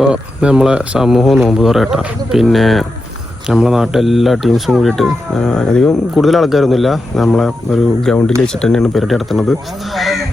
ഇപ്പോൾ നമ്മളെ സമൂഹം നോമ്പ് തുറയട്ടാ പിന്നെ നമ്മളെ നാട്ടിലെ എല്ലാ ടീംസും കൂടിയിട്ട് അധികം കൂടുതൽ ആൾക്കാരൊന്നുമില്ല. നമ്മളെ ഒരു ഗ്രൗണ്ടിൽ വെച്ചിട്ട് തന്നെയാണ് പരിപാടി നടത്തുന്നത്.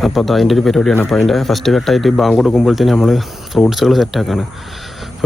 അപ്പോൾ അത് അതിന്റെ ഒരു പരിപാടിയാണ്. അപ്പോൾ അതിന്റെ ഫസ്റ്റ് ഘട്ടമായിട്ട് ബാങ്ക് കൊടുക്കുമ്പോഴത്തേന് നമ്മൾ ഫ്രൂട്ട്സുകൾ സെറ്റാക്കാണ്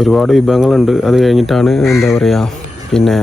ഒരുപാട് വിഭവങ്ങളുണ്ട്. അത് കഴിഞ്ഞിട്ടാണ് എന്താ പറയുക പിന്നെ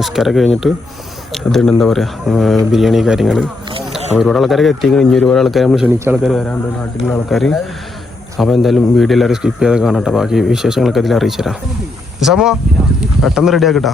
നിസ്കാരം കഴിഞ്ഞിട്ട് അതുണ്ട് എന്താ പറയുക ബിരിയാണി കാര്യങ്ങൾ ഒരുപാട് ആൾക്കാരൊക്കെ എത്തിക്കണം. ഇനി ഒരുപാട് ആൾക്കാർ നമ്മൾ ക്ഷണിച്ച ആൾക്കാർ വരാനുണ്ട് നാട്ടിലുള്ള ആൾക്കാർ അപ്പോൾ എന്തായാലും വീഡിയോ എല്ലാവരും സ്കിപ്പ് ചെയ്ത് കാണട്ടെ. ബാക്കി വിശേഷങ്ങളൊക്കെ ഇതിൽ അറിയിച്ചു തരാം. സമോ പെട്ടെന്ന് റെഡി ആക്കട്ടാ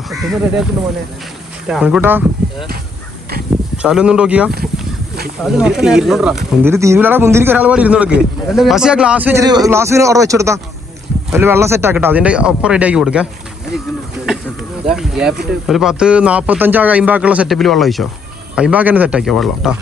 മണിക്കൂട്ടാ ശാലൊന്നും നോക്കിയാ? മുന്തിരി തീരുവിലാണ് മുന്തിരിക്ക് ഒരാൾ പാടി ഇരുന്ന് കൊടുക്കേ പക്ഷേ ആ ഗ്ലാസ് വെച്ചിട്ട് ഗ്ലാസ് അവിടെ വെച്ചെടുത്താ. അതിൽ വെള്ളം സെറ്റ് ആക്കട്ടെ അതിന്റെ ഒപ്പം റെഡി ആക്കി കൊടുക്കേ. ഒരു പത്ത് നാപ്പത്തഞ്ചാ അയിമ്പാക്കുള്ള സെറ്റപ്പിൽ വെള്ളം ഒഴിച്ചോ? അമ്പതാക്ക് തന്നെ സെറ്റ് ആക്കിയോ വെള്ളം? കേട്ടോ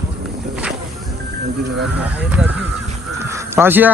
റാഷിയ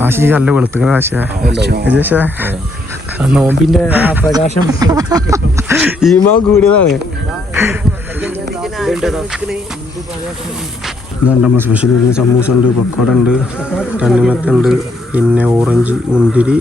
റാശി നല്ല വെളുത്തുക റാഷിയ രജേഷേ നോമ്പിന്റെ ആ പ്രകാശം. ഈമാ കൂടിയതാണ്. ഇതുണ്ട് നമ്മൾ സ്പെഷ്യൽ വരുന്ന സമൂസ ഉണ്ട് പക്കോട ഉണ്ട് ഉണ്ട് പിന്നെ ഓറഞ്ച് മുന്തിരി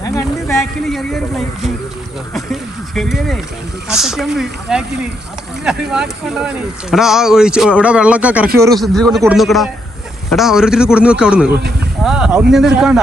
ഞാൻ കണ്ട് ബാക്കിൽ ചെറിയൊരു പ്ലേറ്റ് ചെറിയൊരു അത്തച്ചമ്പ് ബാക്കിൽ എടാ ആ ഒഴിച്ച് ഇവിടെ വെള്ളമൊക്കെ കറക്റ്റ് ഒരു ഇതിൽ കൊണ്ട് കൊടുന്നു വെക്കടാ എടാ ഓരോരുത്തർ കൊടുന്നു വെക്ക അവിടുന്ന്. അവിടെ നിന്ന് എടുക്കണ്ട?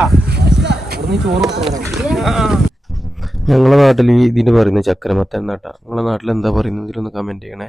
ഞങ്ങളെ നാട്ടിൽ ഈ ഇതിന് പറയുന്നത് ചക്കരമത്തൻ നാട്ടാ. നിങ്ങളെ നാട്ടിൽ എന്താ പറയുന്നത്? ഇതിലൊന്ന് കമന്റ് ചെയ്യണേ.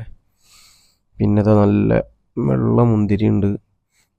പിന്നെ നല്ല വെള്ള മുന്തിരി ഉണ്ട്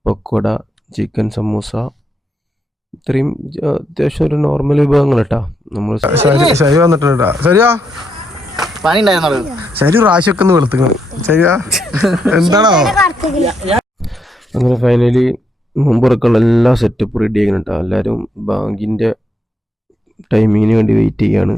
പക്കോട ചിക്കൻ സമൂസ ഇത്രയും അത്യാവശ്യം ഒരു നോർമൽ വിഭവങ്ങൾ കേട്ടാ നമ്മൾ ശരി വന്നിട്ടുണ്ട് ശരിയാ? പണി ശരി റാശിയൊക്കെ ഒന്ന് വെളുത്തുങ്ങൾ ശരിയാ? എന്താണോ? അങ്ങനെ ഫൈനലി മുമ്പുറക്കുള്ള എല്ലാ സെറ്റപ്പ് റെഡി ആക്കുന്നുണ്ട് എല്ലാവരും ബാങ്കിന്റെ ടൈമിങ്ങിന് വേണ്ടി വെയിറ്റ് ചെയ്യാണ്.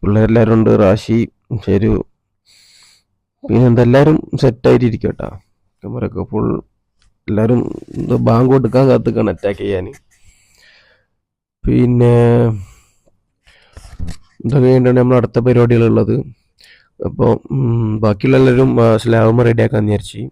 പിള്ളേരെല്ലാവരും ഉണ്ട് റാശി ശരി. പിന്നെ എന്തെല്ലാവരും സെറ്റായിട്ട് ഇരിക്കും കേട്ടോ ക്യാമറയൊക്കെ ഫുൾ എല്ലാവരും ബാങ്ക് കൊടുക്കാൻ കാത്തുക്കാണ് അറ്റാക്ക് ചെയ്യാൻ പിന്നെ ഇതൊക്കെ കഴിഞ്ഞിട്ടാണ് നമ്മൾ അടുത്ത പരിപാടികളുള്ളത്. അപ്പോൾ ബാക്കിയുള്ള എല്ലാവരും സ്ലാബ് റെഡിയാക്കാൻ വിചാരിച്ചു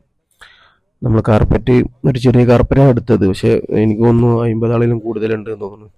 നമ്മൾ കാർപ്പറ്റ് ഒരു ചെറിയ കാർപ്പറ്റാണ് എടുത്തത്. പക്ഷേ എനിക്ക് തോന്നുന്നു അമ്പത് ആളിലും കൂടുതലുണ്ട് എന്ന് തോന്നുന്നു.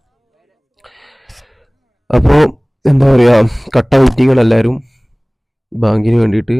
അപ്പോൾ എന്താ പറയുക കട്ട വെയിറ്റിങ്ങൾ എല്ലാവരും. ബാങ്കിന് വേണ്ടിയിട്ട്.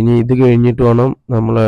ഇനി ഇത് കഴിഞ്ഞിട്ട് വേണം നമ്മളെ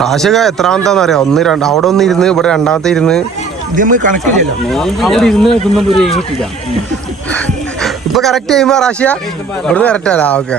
റാശിയൊക്കെ എത്രാമത്താന്ന് അറിയാം? ഒന്ന് രണ്ട് അവിടെ ഒന്ന് ഇരുന്ന് ഇവിടെ രണ്ടാമത്തെ ഇരുന്ന് ഇത് നമുക്ക് കണക്കില്ലല്ലോ അവിടെ ഇരുന്ന് തിന്നുമ്പോൾ ഒരു എഴുതിട്ടില്ല ഇപ്പൊ കറക്റ്റ് ചെയ്യുമ്പോ റാഷ്യ? ഇവിടുന്ന് കറക്റ്റ് അല്ല ഓക്കെ.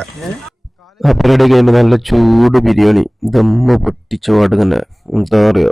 ആ പരിപാടി നല്ല ചൂട് ബിരിയാണി. ദമ്മ പൊട്ടിച്ച പാട് തന്നെ എന്താ പറയുക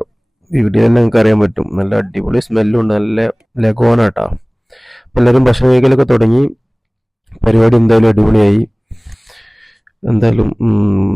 ഇവിടെ തന്നെ നിങ്ങൾക്ക് അറിയാൻ പറ്റും. നല്ല അടിപൊളി സ്മെല്ലുണ്ട് നല്ല ലഘുവാനാട്ടാ അപ്പം എല്ലാവരും ഭക്ഷണം കഴിക്കലൊക്കെ തുടങ്ങി. പരിപാടി എന്തായാലും അടിപൊളിയായി. എന്തായാലും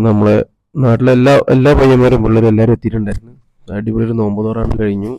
നമ്മളെ നാട്ടിലെ എല്ലാ എല്ലാ പയ്യന്മാരും പിള്ളേരും എല്ലാവരും എത്തിയിട്ടുണ്ടായിരുന്നു. അടിപൊളി ഒരു നോമ്പ് തോറാണ് കഴിഞ്ഞു.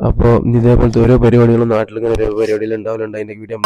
അപ്പോൾ ഇതേപോലത്തെ ഓരോ പരിപാടികളും നാട്ടിൽ ഇങ്ങനെ ഓരോ പരിപാടികൾ ഉണ്ടാവലുണ്ട്. അതിന്റെ വീഡിയോ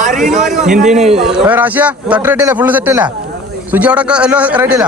എന്തിന്? റാശിയ തട്ട് റെഡി അല്ലേ ഫുള്ള് സെറ്റ് അല്ല സുജി അവിടെ എല്ലാം റെഡി അല്ല